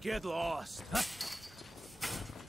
Get lost.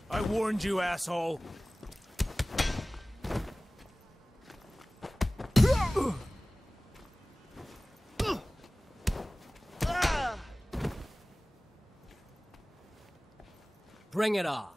I warned you, asshole. Bring it on.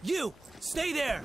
You! Stay there!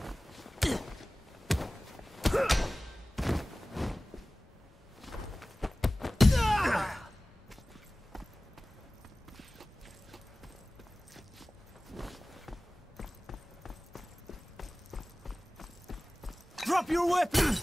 Drop your weapon!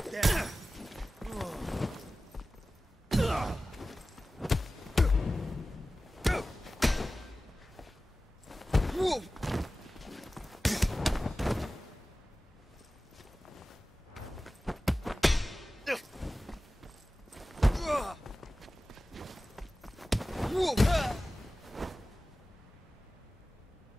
Right then.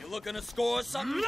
You looking to score something?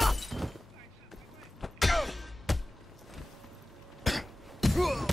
Put.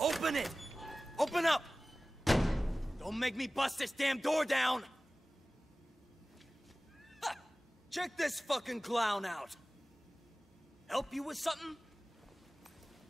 Open it! Open up! Don't make me bust this damn door down! Ha! Check this fucking clown out! Help you with something?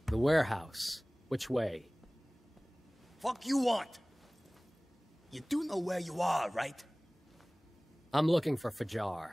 The warehouse. Which way? Fuck you want? You do know where you are, right? I'm looking for Fajar.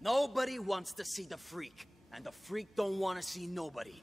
Nobody wants to see the freak, and the freak don't want to see nobody.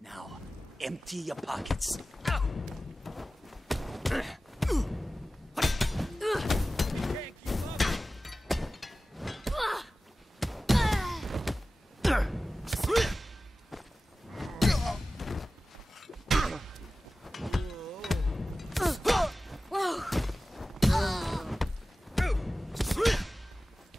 Now, empty your pockets. I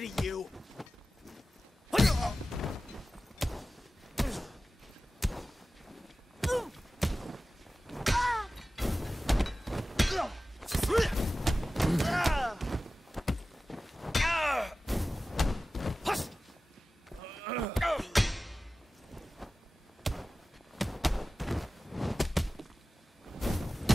pity you.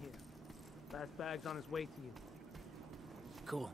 Here. Last bag's on his way to you. Cool.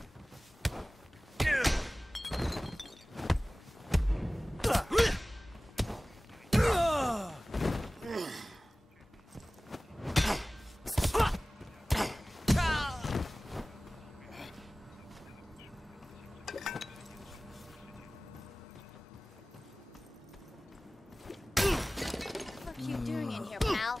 you doing in here, pal?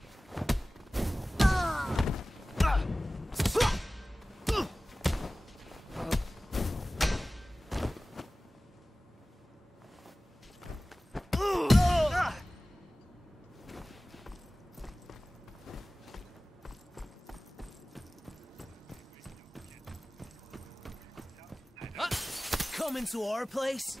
Coming to our place?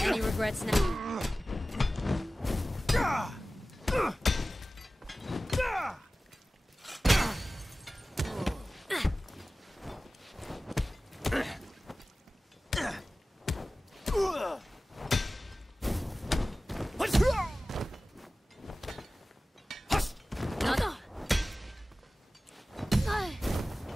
Any regrets now?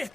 Shit!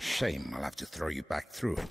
Shame I'll have to throw you back through it.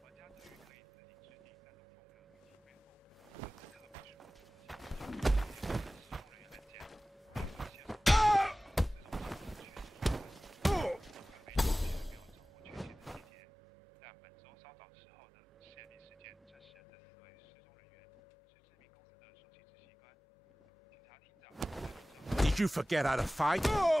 Did you forget how to fight? What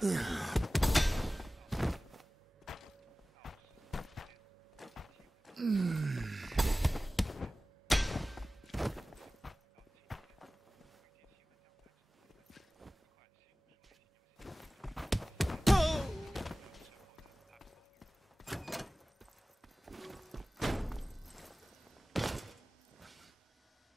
the? Come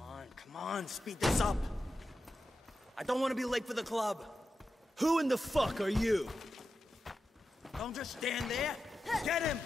on, come on, speed this up. I don't want to be late for the club. Who in the fuck are you? Don't just stand there. Get him!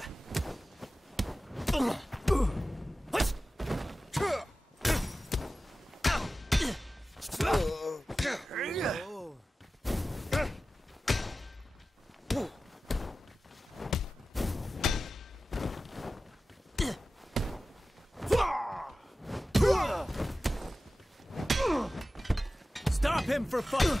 Stop him for fuck!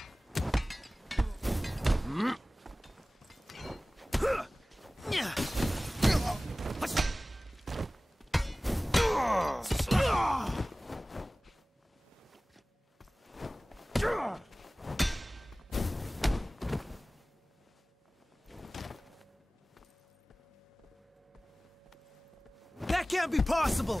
That can't be possible!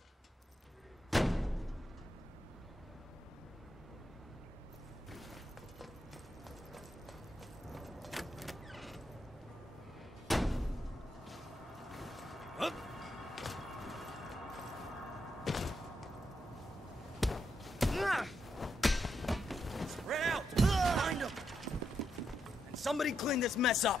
Somebody clean this mess up!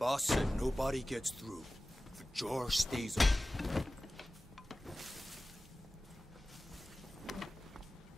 Boss said nobody gets through. The jar stays on.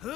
Hey!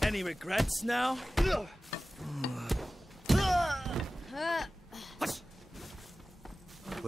Any regrets now?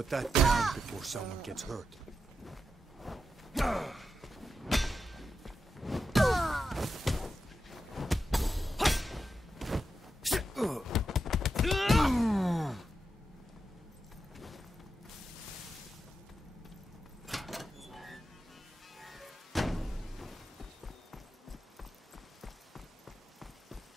Put that down before someone gets hurt.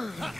Ah.